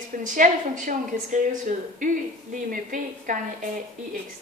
eksponentielle funktion kan skrives ved y lige med b gange a i x.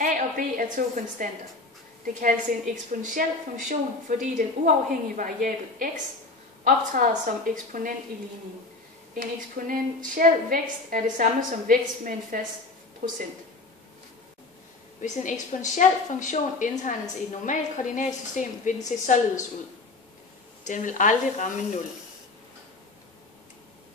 a og b er to konstanter. Det kaldes en eksponentiel funktion, fordi den uafhængige variabel x optræder som eksponent i ligningen. En eksponentiel vækst er det samme som vækst med en fast procent. Hvis en eksponentiel funktion indtegnes i et normalt koordinatsystem, vil den se således ud. Den vil aldrig ramme 0.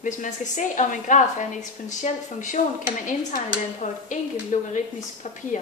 Hvis man skal se, om en graf er en eksponentiel funktion, kan man indtegne den på et enkelt logaritmisk papir.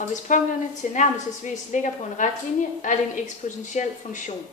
Og hvis punkterne tilnærmelsesvis ligger på en ret linje, er det en eksponentiel funktion.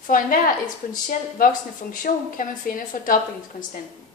For enhver eksponentiel voksende funktion kan man finde fordoblingskonstanten.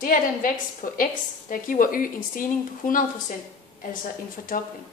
Det er den vækst på x, der giver y en stigning på 100%, altså en fordobling.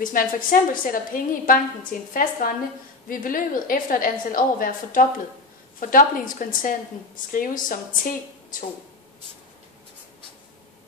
Hvis man for eksempel sætter penge i banken til en fast rente, vil beløbet efter et antal år være fordoblet. Fordoblingskonstanten skrives som t2.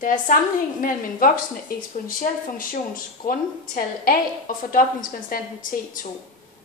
Der er sammenhæng mellem en voksende eksponentiel funktions grundtal a og fordoblingskonstanten t2.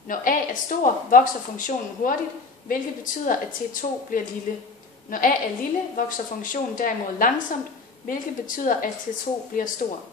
Når a er stor, vokser funktionen hurtigt, hvilket betyder, at t2 bliver lille. Når a er lille, vokser funktionen derimod langsomt, hvilket betyder, at t2 bliver stor.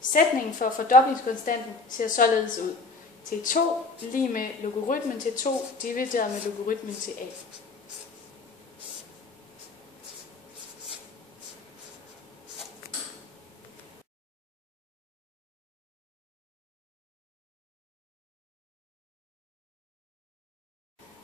Sætningen for fordoblingskonstanten ser således ud. T2 lige med logaritmen til 2 divideret med logaritmen til a.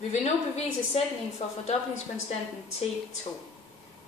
Vi vil nu bevise sætningen for fordoblingskonstanten t2.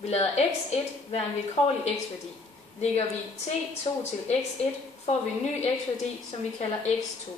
Vi lader x1 være en vilkårlig x-værdi. Lægger vi t2 til x1, får vi en ny x-værdi, som vi kalder x2.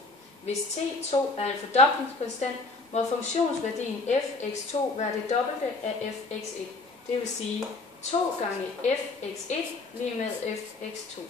Hvis t2 er en fordoblingskonstant, må funktionsværdien fx2 være det dobbelte af fx1. Det vil sige 2 gange fx1 lige med fx2.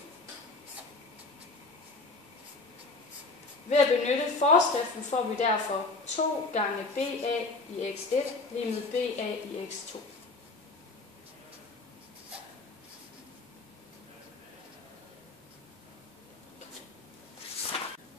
Ved at benytte forskriften får vi derfor 2 gange BA i x1 lige med BA i x2.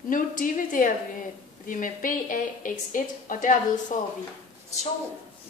Nu dividerer vi, vi med BAX1, og derved får vi 2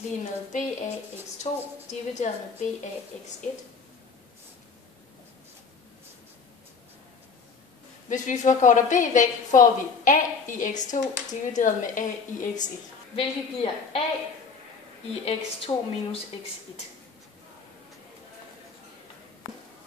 lige med BAX2 divideret med BAX1. Hvis vi forkorter b væk, får vi a i x2 divideret med a i x1, hvilket giver a i x2 minus x1.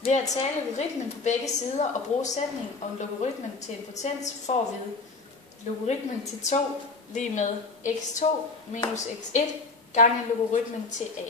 Ved at tale rytmen på begge sider og bruge sætningen om logaritmen til en potens, får vi logaritmen til 2 lige med x2 minus x1 gange logaritmen til a.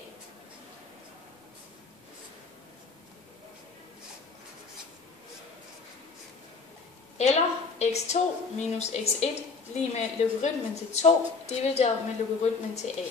Eller x2 minus x1 lige med logaritmen til 2 divideret med logaritmen til a.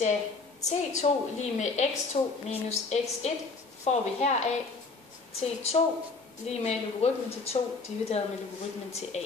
Da t2 lige med x2 minus x1 får vi heraf t2 lige med logaritmen til 2 divideret med logaritmen til a.